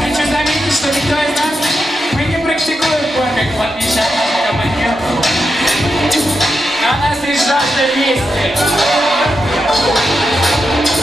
Хочу что никто из нас мы не практикуем комик, вот несчастного компоненту. На нас есть жажда.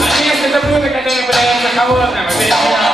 А весть это блюдо, которое подается холодным, и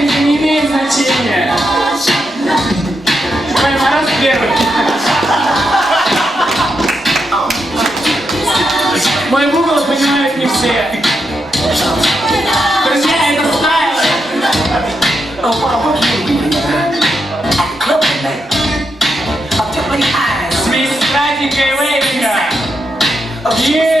Yeah!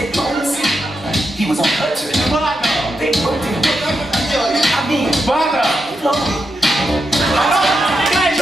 they told he was on country. Father! They broke him. I mean, father! Hey,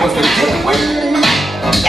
was the dead way.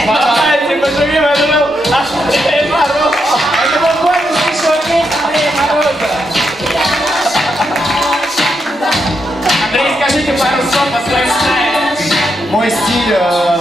Bye, Timothy, Скажите пару слов о своем стайле. Мой стиль, э,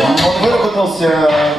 он выработался э,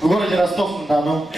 в городе Ростов-на-Дону.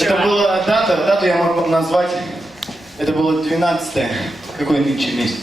Это была дата, дату я могу вам назвать. Это было 12 какой нынче месяц?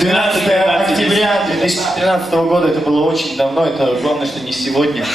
12 октября 2013 года, это было очень давно, это главное, что не сегодня.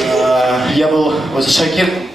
Э, Я был шокирован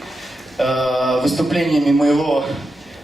э, выступлениями моего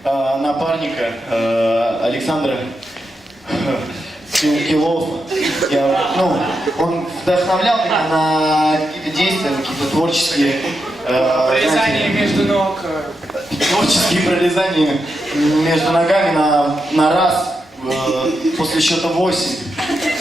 э, напарника э, Александра Силкилов. Я, ну, он вдохновлял меня на какие-то действия, на какие-то творческие э, Прорезание знаете, между ног. творческие прорезания между ногами на, на раз э, после счета 8.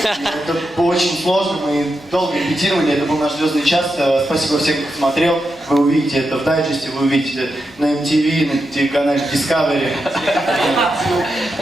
Это очень сложно, мы долго репетировали, это был наш звездный час. Э, Спасибо всем, кто смотрел. Вы увидите это в дайджесте, вы увидите на MTV, на телеканале Discovery,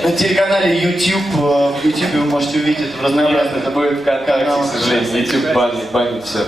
на телеканале YouTube. Э, В YouTube вы можете увидеть это в разнообразных Это будет ВКонтакте, к сожалению. YouTube банит, банит все.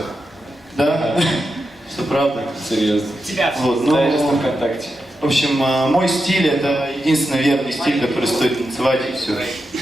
Да? Что правда? Серьезно. Тебя. Вот, Дайджест ну, ВКонтакте. В общем, э, мой стиль это единственный верный стиль, который стоит танцевать и все.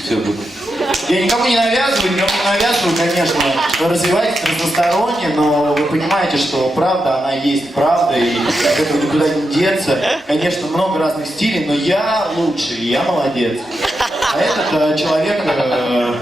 Все будет. Я никому не навязываю, никому не навязываю, конечно. Вы развиваетесь разносторонне, но вы понимаете, что правда, она есть правда, и от этого никуда не деться. Конечно, много разных стилей, но я лучший, я молодец. А этот э, человек э,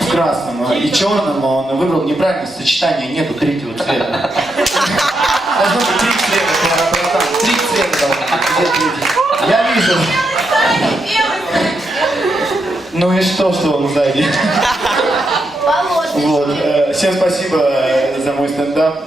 в красном и черном, он выбрал неправильное сочетание, нету третьего цвета. Должно. Три цвета Где третий? Я вижу. Ну и что, что он сзади? Вот. э, Всем спасибо э, за мой стендап.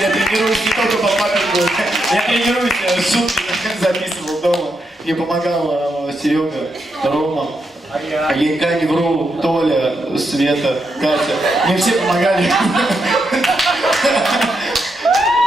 Я тренируюсь не только по папику, я тренируюсь, э, шутки записывал дома. Мне помогал Серега, Рома. А я никогда не вру, Толя, Света, Катя. Мне все помогали.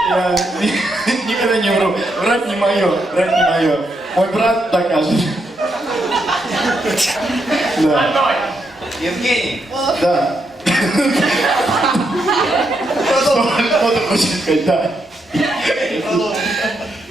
Никогда не вру. Врать не мое, врать не мое. Мой брат докажет. Да. Евгений. Да. Кто-то хочет сказать, да.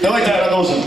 Давайте продолжим.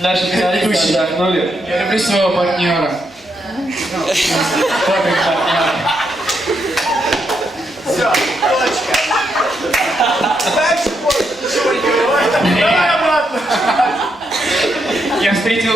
Наши финалисты отдохнули. Я люблю своего партнера. Вот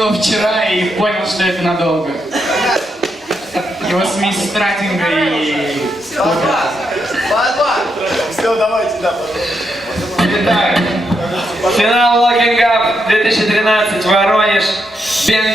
его вчера и понял, что это надолго. Его смесь стратинга и... Все, давайте, да. Итак, финал Locking Up 2013, Воронеж, Бенки.